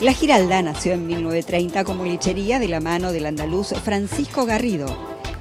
La Giralda nació en 1930 como lechería de la mano del andaluz Francisco Garrido,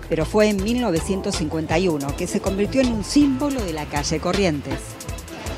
pero fue en 1951 que se convirtió en un símbolo de la calle Corrientes.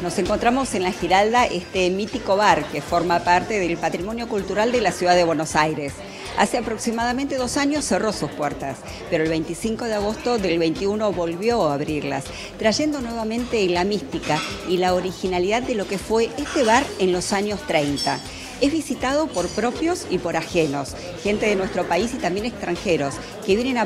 Nos encontramos en La Giralda, este mítico bar que forma parte del patrimonio cultural de la ciudad de Buenos Aires. Hace aproximadamente dos años cerró sus puertas, pero el 25 de agosto del 21 volvió a abrirlas, trayendo nuevamente la mística y la originalidad de lo que fue este bar en los años 30. Es visitado por propios y por ajenos, gente de nuestro país y también extranjeros, que vienen a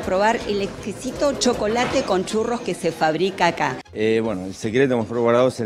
probar el exquisito chocolate con churros que se fabrica acá. Eh, bueno, el secreto hemos probado es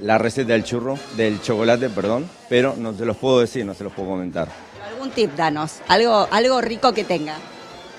la receta del churro, del chocolate, perdón, pero no se los puedo decir, no se los puedo comentar. Algún tip, danos, algo, algo rico que tenga.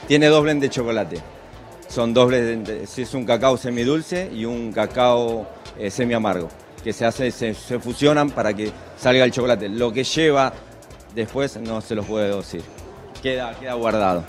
Tiene dos blend de chocolate. Son dos blend, es un cacao semidulce y un cacao eh, semi amargo que se hace, se, fusionan para que salga el chocolate. Lo que lleva después no se los puedo decir. Queda, queda guardado.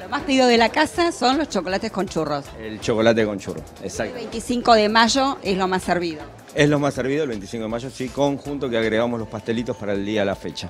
lo más pedido de la casa son los chocolates con churros. El chocolate con churros, exacto. El 25 de mayo es lo más servido. Es lo más servido, el 25 de mayo, sí, conjunto que agregamos los pastelitos para el día de la fecha.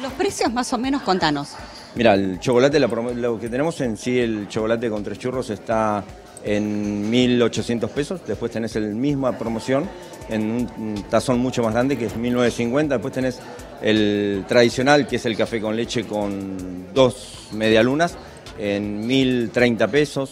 Los precios más o menos, contanos. Mira, el chocolate, lo que tenemos en sí, el chocolate con tres churros está en 1.800 pesos. Después tenés el misma promoción en un tazón mucho más grande que es 1.950. Después tenés el tradicional que es el café con leche con dos medialunas en 1.030 pesos.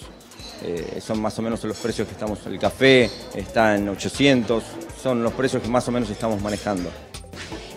Eh, son más o menos los precios que estamos. El café está en 800. Son los precios que más o menos estamos manejando.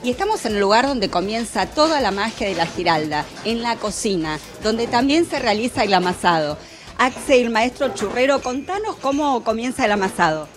Y estamos en el lugar donde comienza toda la magia de la Giralda, en la cocina, donde también se realiza el amasado. Axel, maestro churrero, contanos cómo comienza el amasado.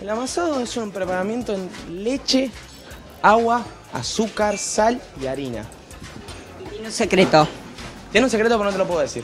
El amasado es un preparamiento en leche, agua, azúcar, sal y harina. Tiene un secreto. Tiene un secreto, pero no te lo puedo decir.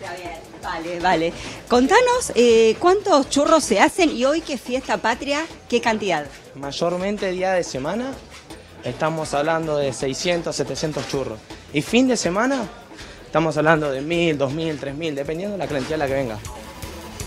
Está bien, vale, vale. Contanos eh, cuántos churros se hacen y hoy que fiesta patria, ¿qué cantidad? Mayormente día de semana estamos hablando de 600, 700 churros. Y fin de semana Estamos hablando de 1.000, 2.000, 3.000, dependiendo de la clientela que venga.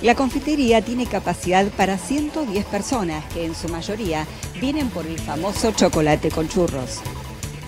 La confitería tiene capacidad para 110 personas, que en su mayoría vienen por el famoso chocolate con churros.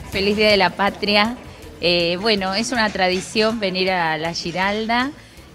Feliz Día de la Patria. Eh, bueno, es una tradición venir a la Giralda,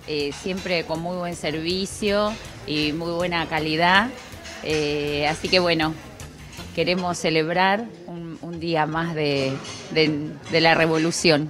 eh, siempre con muy buen servicio y muy buena calidad. Eh, así que bueno, queremos celebrar un, día más de la revolución.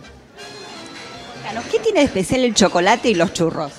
¿Qué tiene de especial el chocolate y los churros?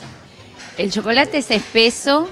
El chocolate es espeso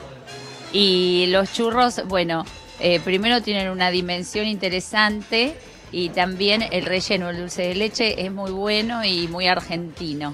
y los churros, bueno, eh, primero tienen una dimensión interesante y también el relleno, el dulce de leche es muy bueno y muy argentino.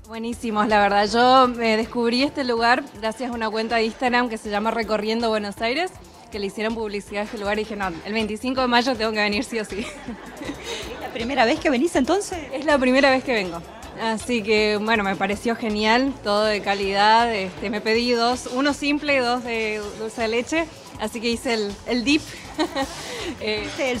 Buenísimos, la verdad. Yo me descubrí este lugar gracias a una cuenta de Instagram que se llama Recorriendo Buenos Aires, que le hicieron publicidad a este lugar y dije, no, el 25 de mayo tengo que venir sí o sí. ¿Es la primera vez que venís entonces? Es la primera vez que vengo. Así que bueno, me pareció genial, todo de calidad. Este, me pedí dos, uno simple y dos de dulce de leche. Así que hice el, el dip. eh, el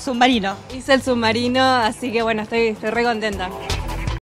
submarino. Hice el submarino, así que bueno, estoy, estoy re contenta.